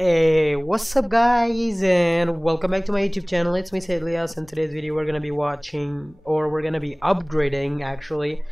Hey, what's up guys and welcome back to my YouTube channel. It's me Elyas and today's video we're gonna be watching or we're gonna be upgrading actually.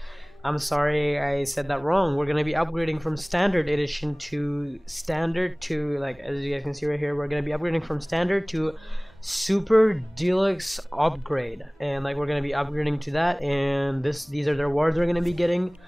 I'm sorry I said that wrong. We're gonna be upgrading from standard edition to standard to like as you guys can see right here we're gonna be upgrading from standard to super deluxe upgrade and like we're gonna be upgrading to that and this these are the rewards we're gonna be getting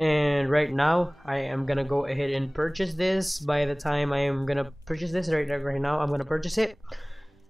and right now I am gonna go ahead and purchase this. By the time I am gonna purchase this right, right now I'm gonna purchase it.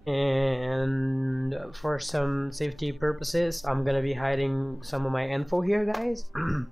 And for some safety purposes I'm gonna be hiding some of my info here guys.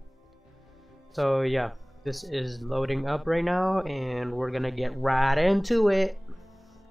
So yeah this is loading up right now and we're gonna get right into it.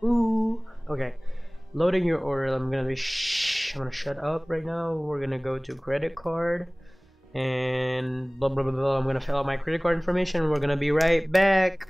Ooh okay. Loading your order I'm gonna be shh I'm gonna shut up right now. We're gonna go to credit card and blah blah blah blah I'm gonna fill out my credit card information. We're gonna be right back.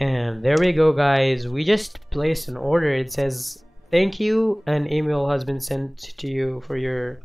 And there we go guys. We just placed an order. It says thank you. An email has been sent to you for your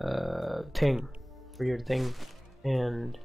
uh, thing for your thing. And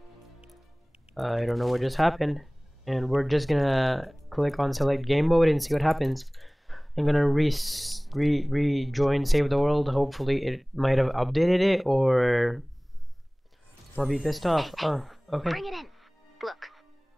I don't know what just happened. And we're just gonna click on select game mode and see what happens. I'm gonna re re rejoin save the world. Hopefully it might have updated it or I'll be pissed off. Oh, okay. Bring it in. Look,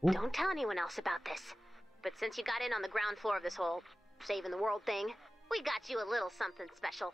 Ooh. don't tell anyone else about this. But since you got in on the ground floor of this whole saving the world thing, we got you a little something special.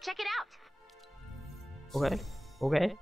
Check it out. Okay. Okay.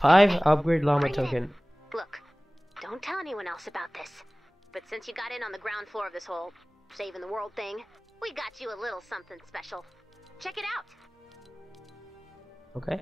Five upgrade llama token. Look, don't tell anyone else about this. But since you got in on the ground floor of this whole saving the world thing, we got you a little something special. Check it out. Okay.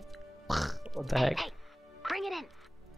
what the heck? Hey, Bring it in.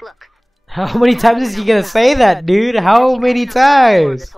Look. How many times is he gonna say that, dude? How many times?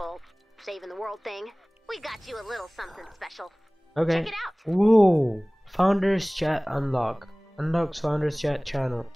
Saving the world thing. We got you a little something special. Okay. Check it out. Whoa. Founders chat unlock. Unlocks founders chat channel.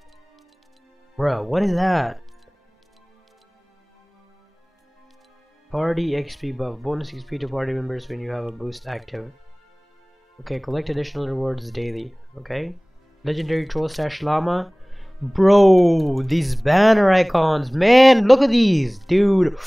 Bro, what is that? Party XP buff. Bonus XP to party members when you have a boost active. Okay, collect additional rewards daily. Okay. Legendary Troll Stash Llama. Bro, these banner icons, man, look at these, dude.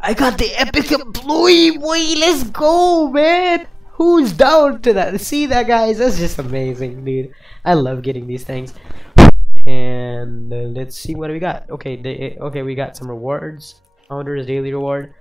I got the epic employee, boy. Let's go, man. Who's down to that? See that, guys? That's just amazing, dude. I love getting these things. And uh, let's see what we got. Okay, they, okay, we got some rewards. Founders daily reward,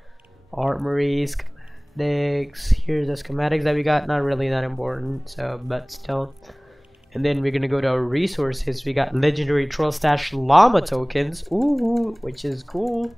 armory, schematics. Here's the schematics that we got. Not really that important, so but still and then we're gonna go to our resources. We got legendary troll stash llama tokens. Ooh which is cool.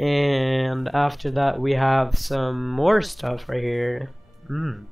And after that we have some more stuff right here. Mm.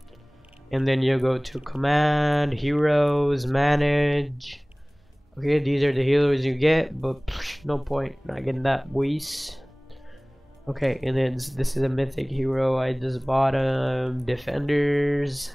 and then you go to command heroes manage. Okay these are the heroes you get but psh, no point. Not getting that boys okay and then this is a mythic hero. I just bought um defenders.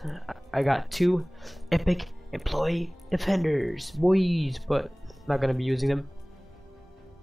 I got two epic employee defenders boys but not gonna be using them.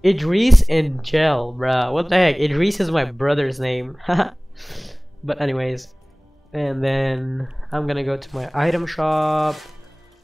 Idris and Gel bruh. What the heck? Idris is my brother's name. But anyways and then I'm gonna go to my item shop.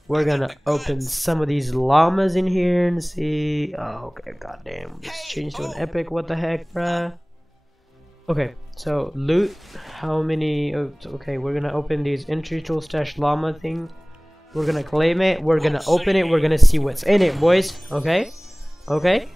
We're gonna open some of these llamas in here and see. Oh okay goddamn. Let's change to an oh. epic. What the heck bruh? Okay so loot. How many? Oh, okay we're gonna open these entry tool stash llama thing we're gonna claim it. We're gonna open it. We're gonna see what's in it, boys. Okay? Okay?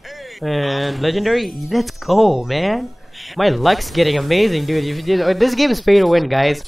And legendary. Let's go, man. My luck's getting amazing, dude. If you did, oh, this game is pay to win, guys.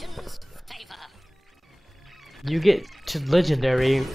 You get to legendary.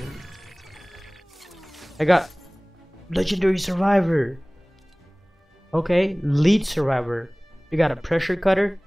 I got legendary survivor. Okay, lead survivor. You got a pressure cutter,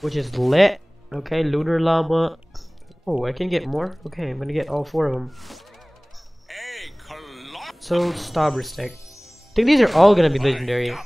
which is lit. Okay, looter llama. Oh, I can get more? Okay, I'm gonna get all four of them. So, Stobber Stick. I think these are all gonna be legendary.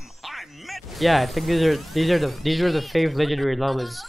Yeah, I think these are these are the these are the fave legendary llamas.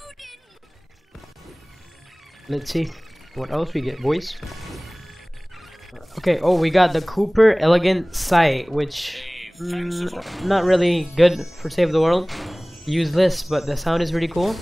Let's see what else we get, boys. Okay, oh, we got the Cooper Elegant Sight, which mm, not really good for Save the World. Useless, but the sound is really cool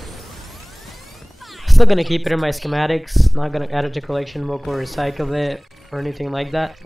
still gonna keep it in my schematics, not gonna add it to collection book or recycle it or anything like that.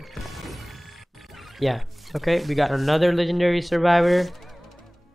Yeah, okay, we got another legendary survivor.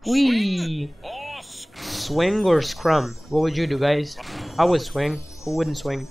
Whee! swing or scrum? What would you do, guys? I would swing. Who wouldn't swing?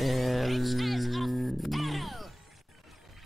And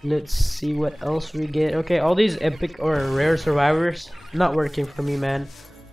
let's see what else we get. Okay, all these epic or rare survivors not working for me, man.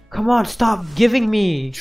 Come on, stop giving me,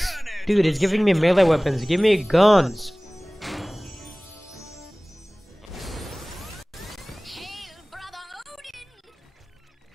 dude. It's giving me melee weapons. Give me guns.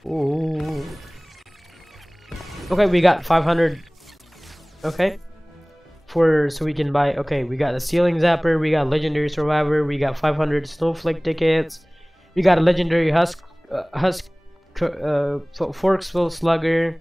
Ooh. Okay, we got 500. Okay. For so we can buy. Okay, we got a ceiling zapper. We got legendary survivor. We got 500 snowflake tickets. We got a legendary husk, uh, husk, uh, forksville slugger.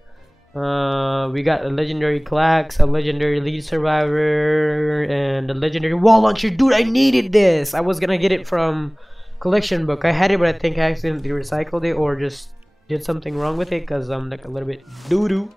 Uh, we got a legendary Klax, a legendary lead survivor, and a legendary wall launcher. Dude, I needed this. I was gonna get it from collection book. I had it, but I think I accidentally recycled it or just did something wrong with it because I'm like a little bit doo doo.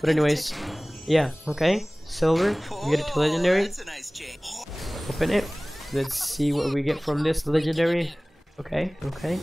But anyways, yeah, okay. Silver, you get it to legendary. Open it. Let's see what we get from this legendary. Okay, okay.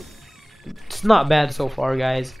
It's not bad so far, guys.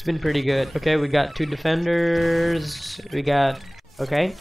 It's been pretty good. Okay, we got two defenders. We got okay.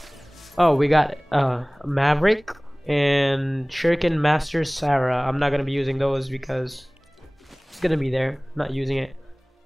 Oh, we got uh Maverick and Shuriken Master Sarah. I'm not gonna be using those because it's gonna be there. not using it.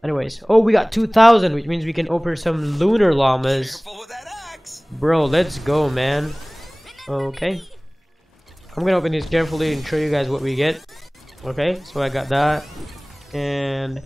Anyways, oh, we got 2,000, which means we can open some lunar llamas. Bro, let's go, man. Okay. I'm gonna open these carefully and show you guys what we get. Okay, so I got that. And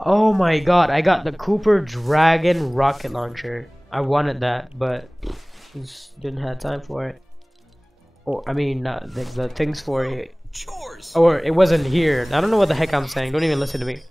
oh my god, I got the Cooper Dragon rocket launcher. I wanted that, but just didn't have time for it. Or I mean, the, the things for it. Chores. Or it wasn't here. I don't know what the heck I'm saying. Don't even listen to me.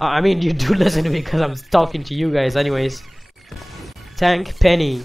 Uh, I mean, you do listen to me because I'm talking to you guys, anyways. Tank Penny.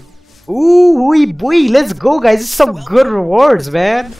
Ooh, wee boy, let's go, guys. Is some good rewards, man.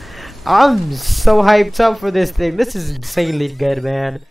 I'm so hyped up for this thing. This is insanely good, man.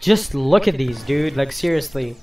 Just look at these, dude. Like, seriously.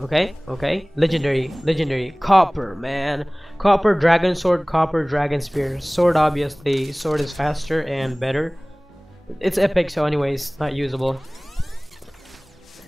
Okay, okay. Legendary, legendary. Copper, man. Copper, dragon sword, copper, dragon spear. Sword, obviously. Sword is faster and better. It's epic, so anyways, not usable.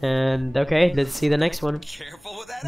And, okay, let's see the next one.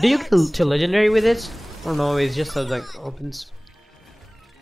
Do you get to legendary with this? Or no, it's just like opens.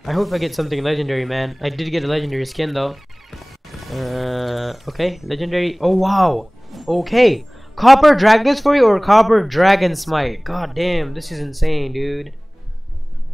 I hope I get something legendary, man. I did get a legendary skin, though. Uh, okay, legendary. Oh, wow. Okay. Copper Dragon Fury or Copper Dragon Smite? God damn, this is insane, dude.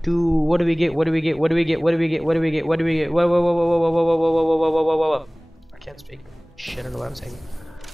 Dude, what do we get? What do we get? What do we get? What do we get? What do we get? What do we get? Whoa, whoa, whoa, whoa, whoa, whoa, whoa, whoa, whoa, whoa, whoa, whoa. I can't speak. Shit, I don't know what I'm saying.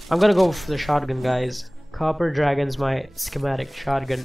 I'm gonna go for the shotgun, guys. Copper Dragon's my schematic shotgun.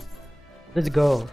Let's go.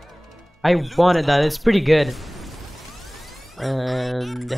I wanted that. It's pretty good. And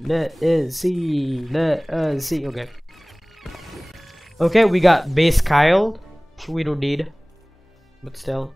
let us see. Let us see. Okay. Okay, we got base Kyle. We don't need. But still.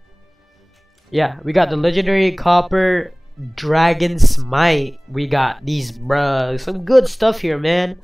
Yeah, we got the legendary copper dragon smite. We got these bruh. Some good stuff here, man.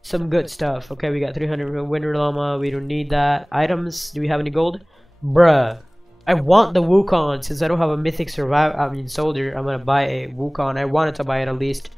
Some good stuff. Okay, we got 300 winter llama. We don't need that. Items. Do we have any gold? Bruh. I want the Wukong since I don't have a mythic survive. I mean soldier. I'm gonna buy a Wukong. I wanted to buy it at least,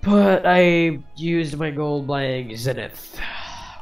but I used my gold buying Zenith.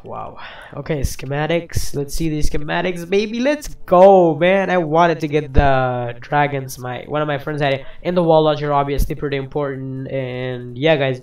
Wow. Okay, schematics. Let's see these schematics, baby. Let's go, man. I wanted to get the dragons. My one of my friends had it, and the wall launcher, obviously pretty important. And yeah, guys.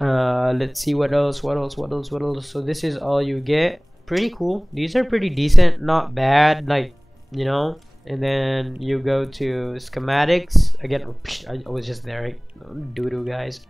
Uh, let's see what else. What else? What else? What else? So this is all you get. Pretty cool. These are pretty decent. Not bad. Like you know and then you go to schematics again I was just there right? doo-doo guys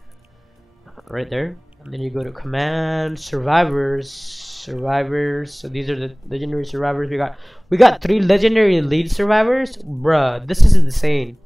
right there and then you go to command survivors survivors so these are the legendary survivors we got we got three legendary lead survivors bruh this is insane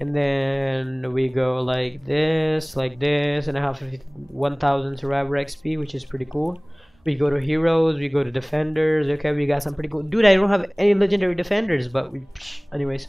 and then we go like this like this and I have 1000 survivor XP which is pretty cool we go to heroes, we go to defenders. Okay, we got some pretty cool. Dude, I don't have any legendary defenders, but we. Anyways,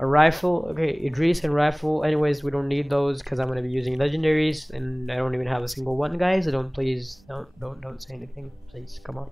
a rifle. Okay, Idris and rifle. Anyways, we don't need those because I'm gonna be using legendaries, and I don't even have a single one, guys. So don't please don't don't don't say anything, please. Come on.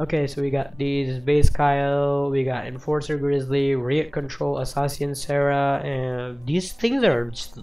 Okay, so we got these base Kyle, we got Enforcer Grizzly, Riot Control, Assassin Sarah, and these things are just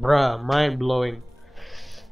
bruh, mind blowing.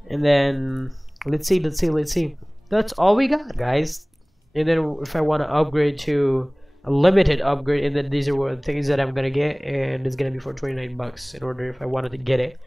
And then let's see let's see let's see that's all we got guys and then if I want to upgrade to a limited upgrade and then these are what things that I'm gonna get and it's gonna be for 29 bucks in order if I wanted to get it.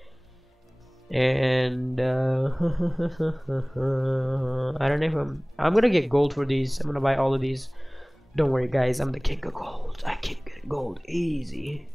And uh, I don't know if I'm I'm gonna get gold for these. I'm gonna buy all of these. Don't worry guys. I'm the king of gold. I can get gold easy.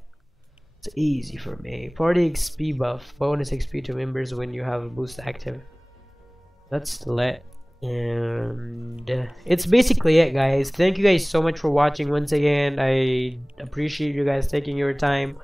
It's easy for me. Party XP buff. Bonus XP to members when you have a boost active. That's lit and uh, it's basically it guys. Thank you guys so much for watching once again. I appreciate you guys taking your time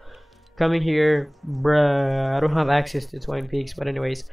coming here. Bruh i don't have access to twin peaks but anyways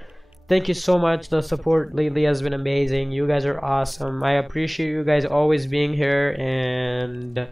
thank you so much. The support lately has been amazing. You guys are awesome. I appreciate you guys always being here and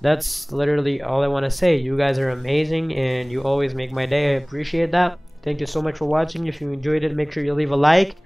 that's literally all i want to say. You guys are amazing and you always make my day. I appreciate that. Thank you so much for watching. If you enjoyed it make sure you leave a like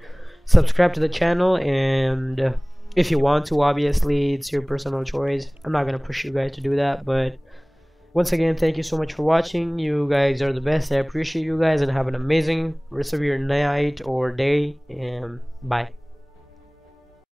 subscribe to the channel and if you want to obviously it's your personal choice. I'm not gonna push you guys to do that but once again thank you so much for watching. You guys are the best. I appreciate you guys and have an amazing rest of your night or day and bye